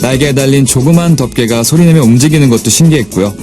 날개에 달린 조그만 덮개가 소리내며 움직이는 것도 신기했고요.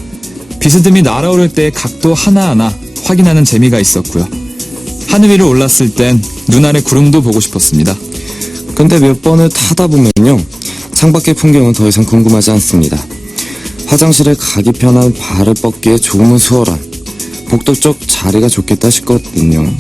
비스듬히 날아오를 때 각도 하나하나 확인하는 재미가 있었고요. 하늘 위를 올랐을 땐눈 아래 구름도 보고 싶었습니다. 근데 몇 번을 타다 보면요. 창밖의 풍경은 더 이상 궁금하지 않습니다. 화장실에 가기 편한 발을 뻗기에 조금은 수월한 복도 쪽 자리가 좋겠다 싶거든요.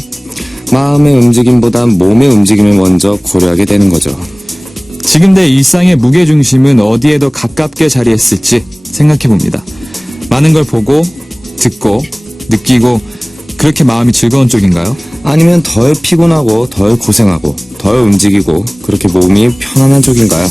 마음의 움직임보단 몸의 움직임을 먼저 고려하게 되는 거죠. 지금 내 일상의 무게중심은 어디에 더 가깝게 자리했을지 생각해 봅니다. 많은 걸 보고, 듣고, 느끼고, 그렇게 마음이 즐거운 쪽인가요? 아니면 덜 피곤하고 덜 고생하고 덜 움직이고 그렇게 몸이 편안한 쪽인가요?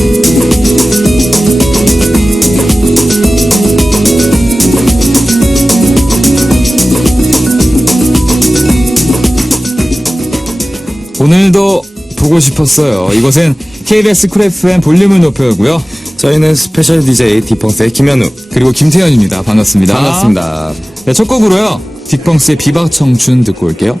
오늘도 보고 싶었어요. 이곳은 KBS 쿨 FM 볼륨을 높여고요. 저희는 스페셜 DJ 디펑스의 김현우 그리고 김태현입니다. 반갑습니다. 반갑습니다. 네, 첫 곡으로요. 딕펑스의 비박 청춘 듣고 올게요.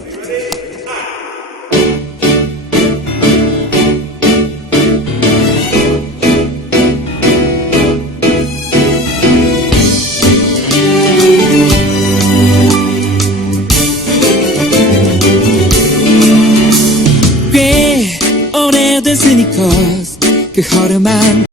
بزنی کاز که خار من